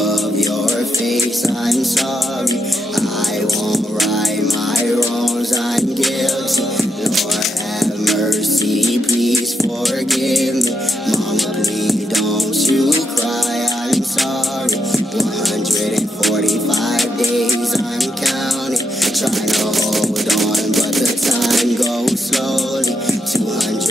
of your face. I'm sorry.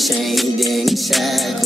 chained inside.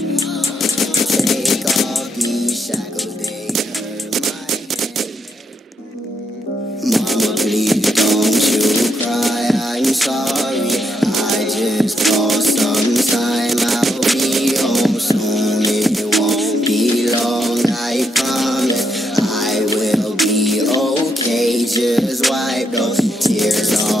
is wiped those tears off.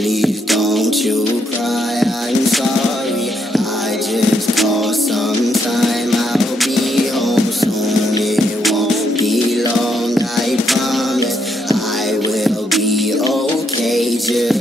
Please don't you cry, I'm sorry. I just lost some time. I'll be home soon. It won't be long, I promise. I will be okay. Just